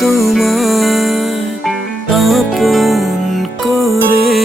তোমায় আপন করে,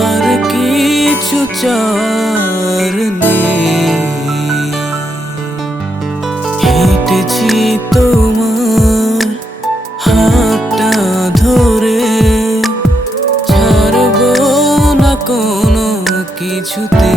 আর কিছু চার নেই। হেঁটেছি তোমার হাতটা ধরে, ছাড়বো না কোনো কিছুতে।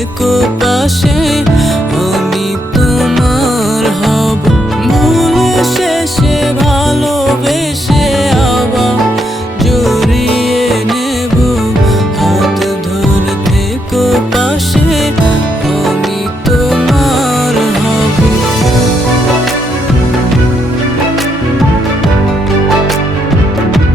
ধরে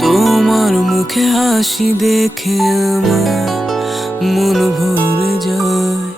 তোমার মুখে হাসি দেখে আমার মন ভরে যায়।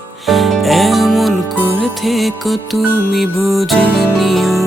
এমন করে থেকো, তুমি বুঝে নিও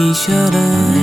ইশারায়।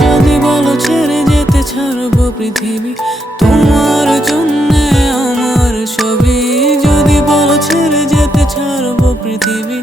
যদি বলো ছেড়ে যেতে ছাড়বো পৃথিবী, তোমার জন্য আমার ছবি। যদি বলো ছেড়ে যেতে ছাড়বো পৃথিবী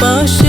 পাশ